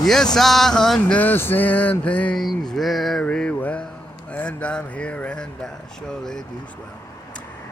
Yes, I understand things very well, and I'm here and I surely do swell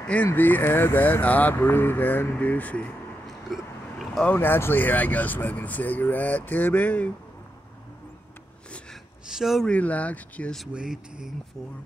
in the air that I breathe and do see. Oh, naturally, here I go smoking a cigarette to be so relaxed, just waiting for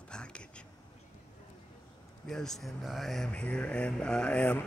a package. Yes, and I am here, and I am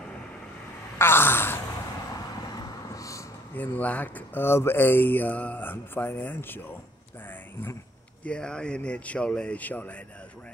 in lack of a uh, financial thing. yeah, and it surely, surely does ring.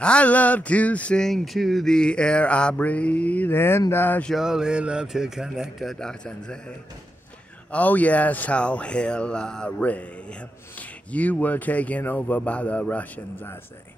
I love to sing to the air I breathe, and I surely love to connect the dots and say, Oh yes, how Hillary, you were taken over by the Russians, I say.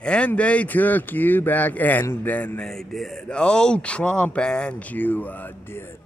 And they took you back, and then they did. Oh, Trump and you uh, did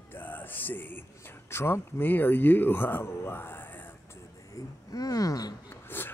see. Trump, me, or you? Am to be. Hmm.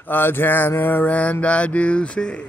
A tanner, and I do see.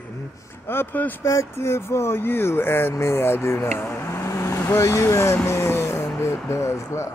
A perspective for you and me, I do know. For you and me, and it does glow.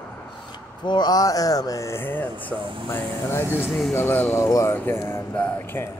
For I am a handsome man. I just need a little work, and I can.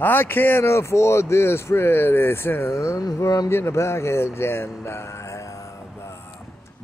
I can't afford this pretty soon, for I'm getting a package, and I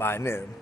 by noon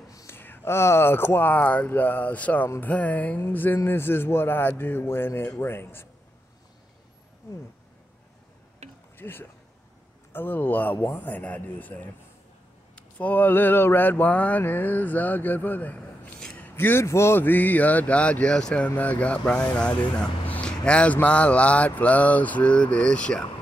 uh, acquired uh, some things, and this is what I do when it rings. Hmm. Just a, a little uh, wine, I do say. For a little red wine is uh, good for the good for the uh, digest and the gut brain. I do know. As my light flows through this show.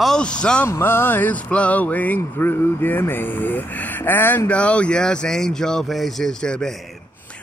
Oh, summer is flowing through to me. And oh, yes, angel faces to be.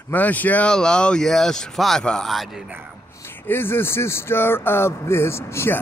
Michelle, oh, yes, Pfeiffer, I do know, is a sister of this show.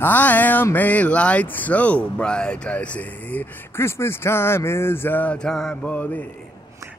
I am a light so bright, I see. Christmas time is a time for thee.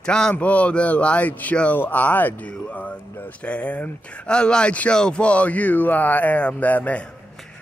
Time for the light show, I do understand. A light show for you, I am that man.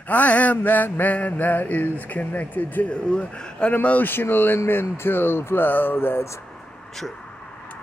I am that man that is connected to an emotional and mental flow that's true.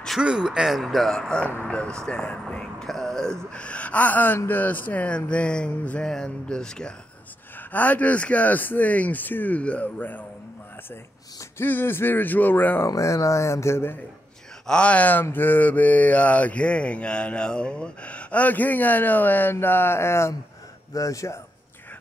True and uh, understanding, cause I understand things and discuss. I discuss things to the realm, I say, to the spiritual realm, and I am to be. I am to be a king, I know. A king, I know, and I am the show.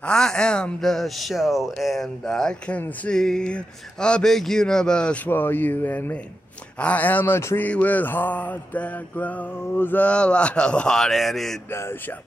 I am the show, and I can see a big universe for you and me. I am a tree with heart that glows, a lot of heart, and it does show.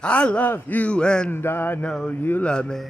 I love you, and I know you love me.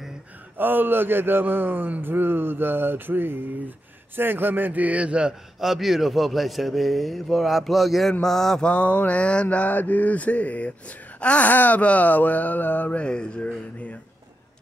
Oh, look at the moon through the trees. San Clemente is a, a beautiful place to be, for I plug in my phone and I do see. I have a, well, a razor in here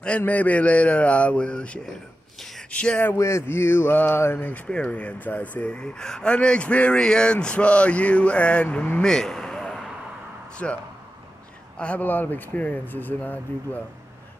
and maybe later I will share. Share with you an experience, I see. An experience for you and me. So, I have a lot of experiences and I do glow.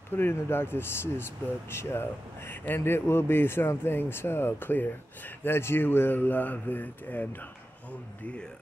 Put it in the Dr. Seuss book show. And it will be something so clear that you will love it. And oh dear,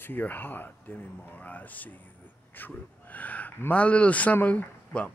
to your heart, Demi Moore, I see you true. My little summer, well,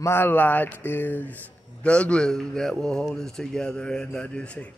my light is the glue that will hold us together, and I do say,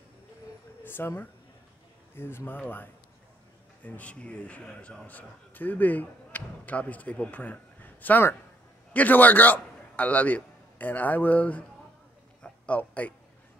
Summer is my light, and she is yours also. To be, copy staple print. Summer, get to work, girl. I love you, and I will. Oh, hey,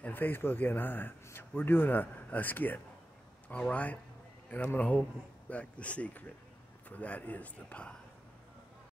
and Facebook and I, we're doing a, a skit, all right, and I'm gonna hold back the secret, for that is the pie.